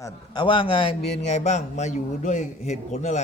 อะเอาว่าไงเรียนไงบ้างมาอยู่ด้วยเหตุผลอะไร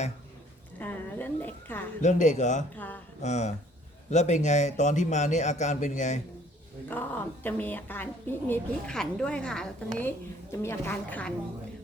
อ่าเรื่องเด็กค่ะ เรื่องเด็กเหรอค่ะ อ่าแล้วเป็นไงตอนที่มานี่อาการเป็นไง ก็จะมีอาการมีมีผีขันด้วยค่ะแล้วตอนนี้จะมีอาการขัน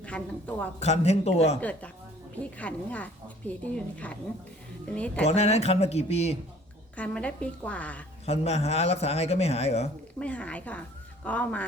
ขันทั้งตัวคันทั้งตัว เกิดจากผีขันค่ะ ผีที่อยู่ในขันทีนี้แต่ก่อนหน้านั้นคันมากี่ปีขันมาได้ปีกว่า คันมาหารักษาไงก็ไม่หายเหรอ ไม่หายค่ะ ก็มา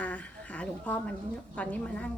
หาหลวงพ่อมันตอนนี้มานั่ง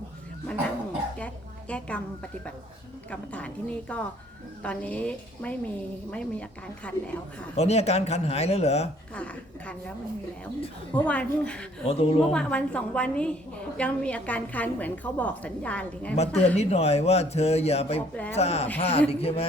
มานั่งแก้แก้กรรมปฏิบัติกรรมฐานที่นี่ก็ตอนนี้ไม่มีไม่มีอาการขันแล้วค่ะ ตอนนี้อาการคันหายแล้วเหรอค่ะ คันแล้วไม่มีแล้วเมื่อวานเพิ่งโอ้ตกลเมื่งอวานวันสองวันนี้ยังมีอาการคันเหมือนเขาบอกสัญญาณหรือไงมาเตือนนิดหน่อยว่าเธออย่าไปครบแล้วซ่าพลาดอีกใช่ไหม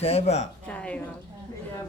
ใช่ป่ะใช่ครับ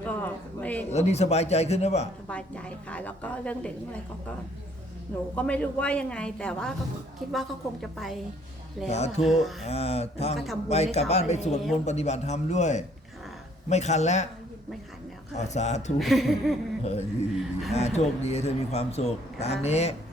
ก็ไม่แล้วนี่สบายใจขึ้นนะป่ะสบายใจค่ะ แล้วก็เรื่องเด็กเรื่องอะไรเขาก็ หนูก็ไม่รู้ว่ายังไง แต่ว่าก็คิดว่าเขาคงจะไปแล้วสาอะธุค่ะ อ่าทางก็ทำบุญไปให้กลับบ้านเขาไปไปสวดมนต์แล้วปฏิบัติธรรมด้วย ค่ะไม่คันแล้วไม่ขันแล้วค่ะอาสาธุ เออดีอ่าโชคดีเธอมีความสุข ตามนี้สาธุค่ะ